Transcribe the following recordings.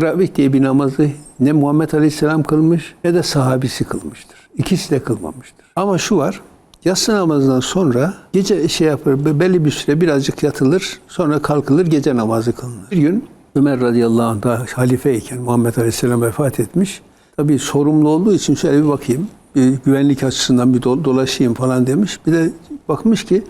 Teravih diye bir namazı ne Muhammed Aleyhisselam kılmış ne de sahabisi kılmıştır. İkisi de kılmamıştır. Ama şu var, yatsı namazından sonra gece şey yapar, be- belli bir süre birazcık yatılır, sonra kalkılır, gece namazı kılınır. Bir gün Ömer radıyallahu anh da halifeyken Muhammed Aleyhisselam vefat etmiş. Tabii sorumlu olduğu için şöyle bir bakayım, bir güvenlik açısından bir do- dolaşayım falan demiş. Bir de bakmış ki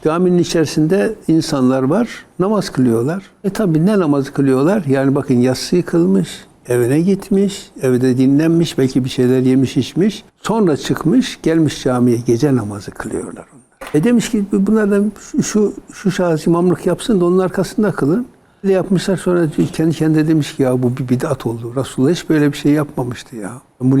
caminin içerisinde insanlar var, namaz kılıyorlar. E tabii ne namazı kılıyorlar? Yani bakın yatsıyı kılmış, evine gitmiş, evde dinlenmiş, belki bir şeyler yemiş içmiş. Sonra çıkmış, gelmiş camiye gece namazı kılıyorlar onlar. E demiş ki bunlardan şu, şu, şu şahıs yapsın da onun arkasında kılın. Ne yapmışlar sonra kendi kendine demiş ki ya bu bir bid'at oldu. Resulullah hiç böyle bir şey yapmamıştı ya. Ben bunu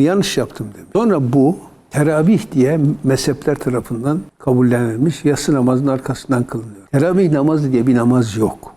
yanlış yaptım demiş. Sonra bu teravih diye mezhepler tarafından kabullenilmiş yatsı namazının arkasından kılınıyor. Teravih namazı diye bir namaz yok.